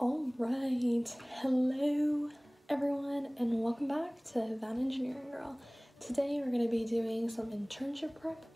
All right, hello everyone, and welcome back to That Engineering Girl. Today we're going to be doing some internship prep.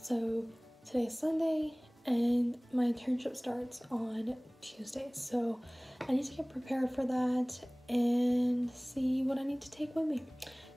So today's Sunday, and my internship starts on Tuesday. So I need to get prepared for that and see what I need to take with me.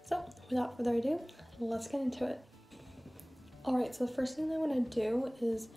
So without further ado, let's get into it. All right, so the first thing I want to do is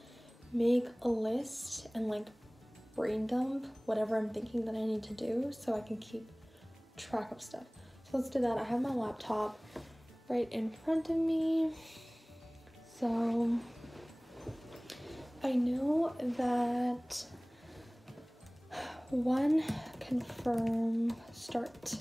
make a list and like brain dump whatever I'm thinking that I need to do so I can keep track of stuff. So let's do that. I have my laptop right in front of me. So I know that one confirm start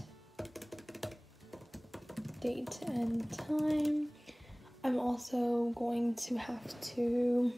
date and time. I'm also going to have to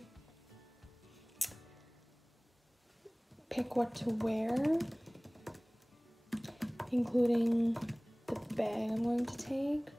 pick what to wear, including the bag I'm going to take.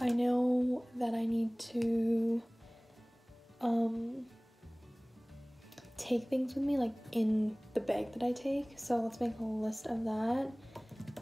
I know that I need to um, take things with me, like in the bag that I take. So let's make a list of that.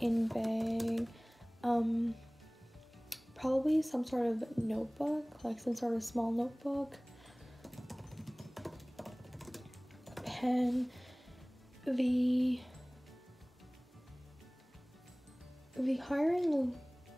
In bag, um, probably some sort of notebook, like some sort of small notebook. Pen, the the hiring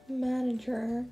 manager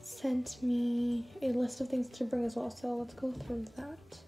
sent me a list of things to bring as well, so let's go through that.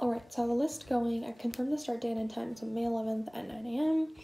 Alright, so I have a list going. I confirmed the start date and time, so May 11th at 9 a.m.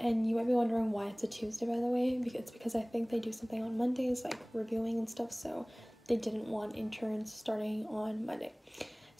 And you might be wondering why it's a Tuesday, by the way. It's because I think they do something on Mondays, like reviewing and stuff, so they didn't want interns starting on Monday.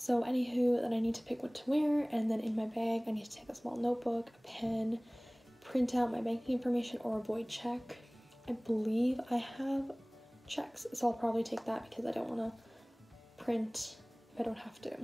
So anywho, then I need to pick what to wear, and then in my bag I need to take a small notebook, a pen, print out my banking information or a void check. I believe I have checks, so I'll probably take that because I don't want to print if I don't have to.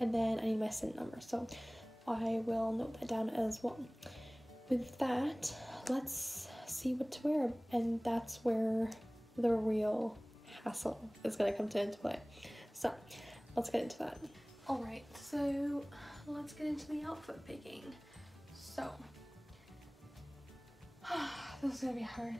And then I need my SIN number, so I will note that down as well. With that, let's see what to wear, and that's where the real hassle is going to come to into play. So let's get into that. All right, so let's get into the outfit picking. So, this is gonna be hard.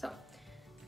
So,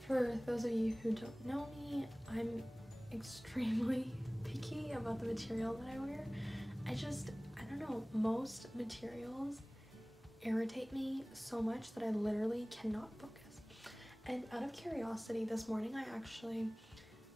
for those of you who don't know me, I'm extremely picky about the material that I wear. I just, I don't know, most materials irritate me so much that I literally cannot focus. And out of curiosity, this morning I actually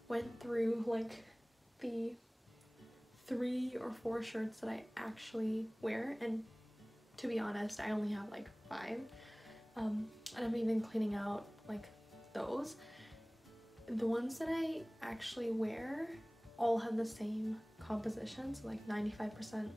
went through like the three or four shirts that I actually wear and to be honest I only have like five. Um, and I'm even cleaning out like those. The ones that I actually wear all have the same composition so like 95%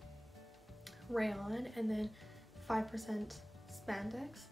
rayon and then 5% spandex.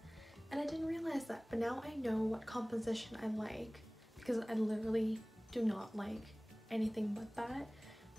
And I didn't realize that but now I know what composition I like because I literally do not like anything but that.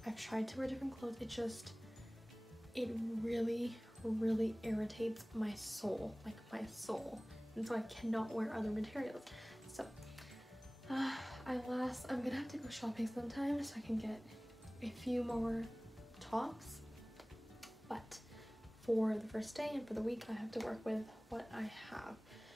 I've tried to wear different clothes. It just, it really, really irritates my soul, like my soul. And so I cannot wear other materials. So, uh, I last, I'm gonna have to go shopping sometime so I can get a few more tops. But for the first day and for the week, I have to work with what I have.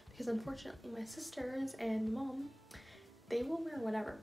Because unfortunately, my sisters and mom, they will wear whatever.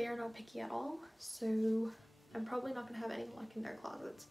They are not picky at all, so I'm probably not gonna have any luck in their closets.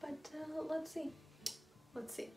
But uh, let's see. Let's see.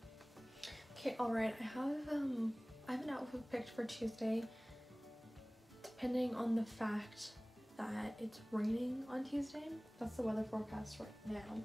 Okay, alright, I have um I have an outfit picked for Tuesday depending on the fact that it's raining on Tuesday. That's the weather forecast right now.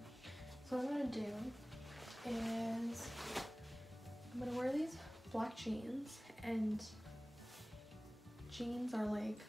So what I'm gonna do is I'm gonna wear these black jeans and jeans are like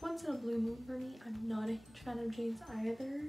once in a blue moon for me. I'm not a huge fan of jeans either.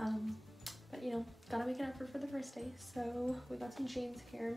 Um, but you know, gotta make an effort for the first day. So we got some jeans here.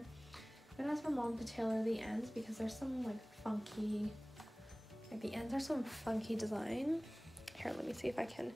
I'm gonna ask my mom to tailor the ends because there's some like funky, like the ends are some funky design. Here, let me see if I can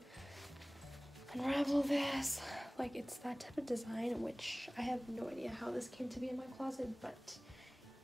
unravel this. Like it's that type of design, which I have no idea how this came to be in my closet, but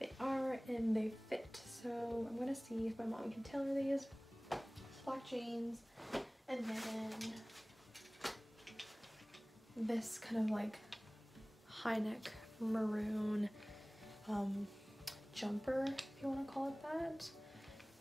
they are and they fit. So I'm gonna see if my mom can tailor these black jeans, and then this kind of like high neck maroon um, jumper, if you want to call it that.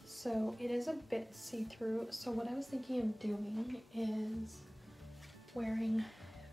So it is a bit see-through. So what I was thinking of doing is wearing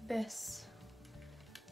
this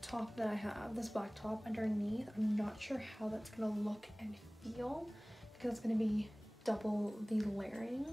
top that I have, this black top underneath. I'm not sure how that's gonna look and feel because it's gonna be double the layering.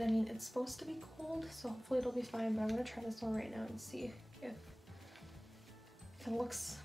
I mean, it's supposed to be cold, so hopefully it'll be fine, but I'm gonna try this on right now and see if, if it looks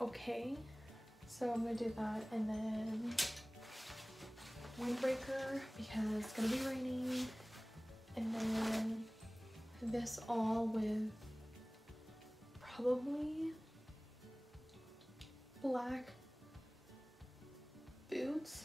okay. So I'm gonna do that and then windbreaker because it's gonna be raining and then this all with probably black boots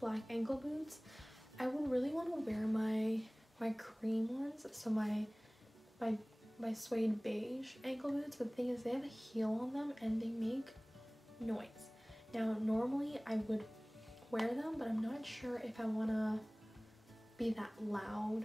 black ankle boots I would really want to wear my my cream ones so my my my suede beige ankle boots but the thing is they have a heel on them and they make noise now normally I would wear them, but I'm not sure if I want to be that loud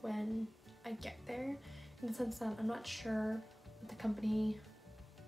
when I get there. In the sense that I'm not sure what the company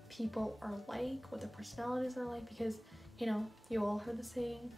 people are like, what their personalities are like, because, you know, you all heard the saying,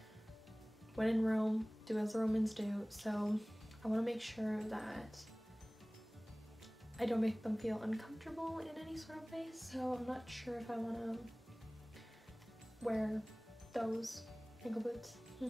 when in Rome, do as the Romans do. So I want to make sure that I don't make them feel uncomfortable in any sort of way. So I'm not sure if I want to wear those ankle boots. Hmm.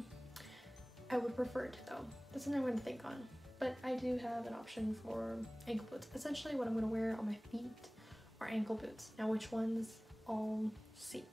I would prefer it though. That's something I'm going to think on. But I do have an option for ankle boots. Essentially what I'm going to wear on my feet are ankle boots. Now which ones I'll see.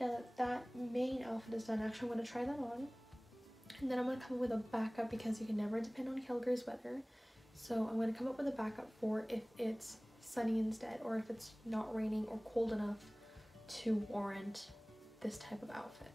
Now that that main outfit is done, actually I'm going to try that on. And then I'm going to come up with a backup because you can never depend on Calgary's weather. So I'm going to come up with a backup for if it's sunny instead or if it's not raining or cold enough to warrant this type of outfit.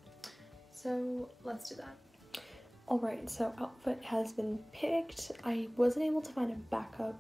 So let's do that. Alright, so outfit has been picked. I wasn't able to find a backup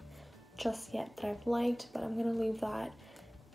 just yet that I've liked, but I'm gonna leave that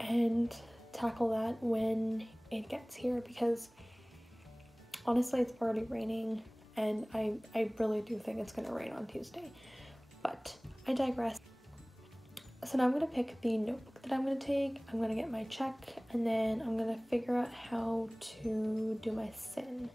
and tackle that when it gets here because honestly it's already raining and I, I really do think it's gonna rain on Tuesday. But I digress. So now I'm gonna pick the notebook that I'm gonna take. I'm gonna get my check and then I'm gonna figure out how to do my SIN.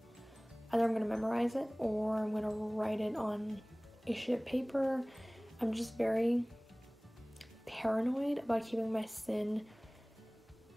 Either I'm gonna memorize it or I'm gonna write it on a sheet of paper. I'm just very paranoid about keeping my SIN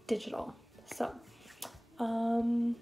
digital. So, um,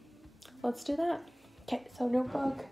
let's do that. Okay, so notebook.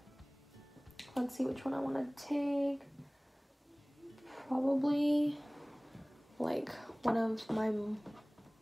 Let's see which one I want to take. Probably like one of my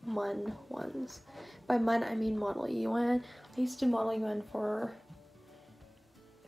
MUN ones. By MUN, I mean Model UN. I used to Model UN for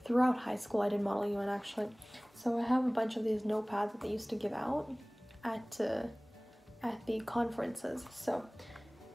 throughout high school. I did Model UN actually. So I have a bunch of these notepads that they used to give out at uh, at the conferences. So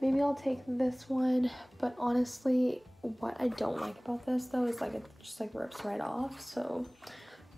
maybe I'll take this one. But honestly, what I don't like about this though is like it just like rips right off. So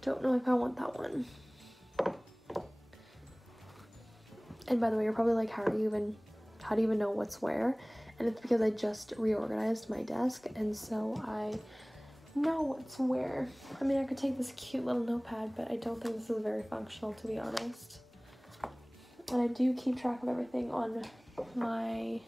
don't know if I want that one. And by the way, you're probably like, how are you even, how do you even know what's where? And it's because I just reorganized my desk and so I know what's where. I mean, I could take this cute little notepad, but I don't think this is very functional to be honest. And I do keep track of everything on my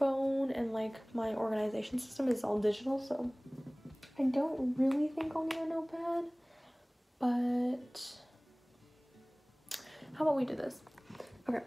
phone and like my organization system is all digital, so I don't really think I'll need a notepad, but how about we do this? Okay,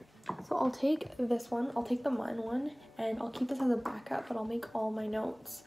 so I'll take this one, I'll take the MUN one, and I'll keep this as a backup, but I'll make all my notes.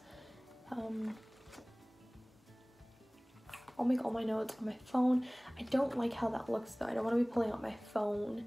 Um, I'll make all my notes on my phone. I don't like how that looks though. I don't want to be pulling out my phone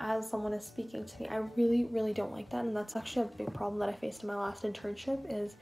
as someone is speaking to me. I really, really don't like that. And that's actually a big problem that I faced in my last internship is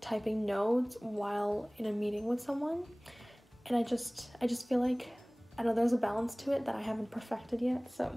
typing notes while in a meeting with someone. And I just, I just feel like I know there's a balance to it that I haven't perfected yet, so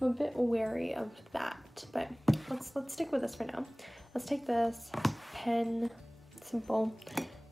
I'm a bit wary of that. But let's let's stick with this for now. Let's take this pen, simple.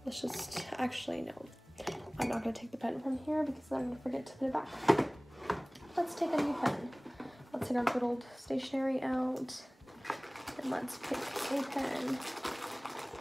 Let's just actually no, I'm not gonna take the pen from here because I'm gonna forget to put it back. Let's take a new pen. Let's our good old stationery out, and let's pick a pen,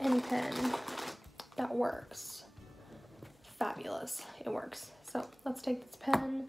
any pen that works. Fabulous, it works. So let's take this pen,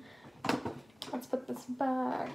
let's put this back.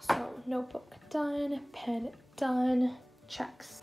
So notebook done, pen done, checks.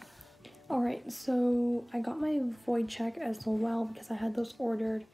All right, so I got my void check as well because I had those ordered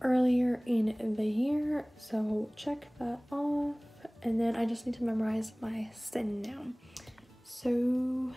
earlier in the year. So check that off. And then I just need to memorize my SIN now. So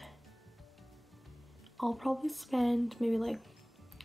I'll probably spend maybe like,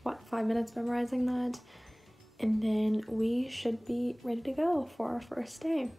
what, five minutes memorizing that. And then we should be ready to go for our first day.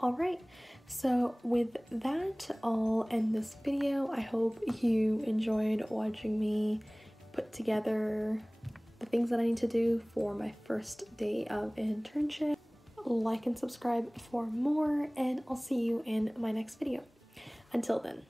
All right, so with that, I'll end this video. I hope you enjoyed watching me put together the things that I need to do for my first day of internship. Like and subscribe for more, and I'll see you in my next video. Until then.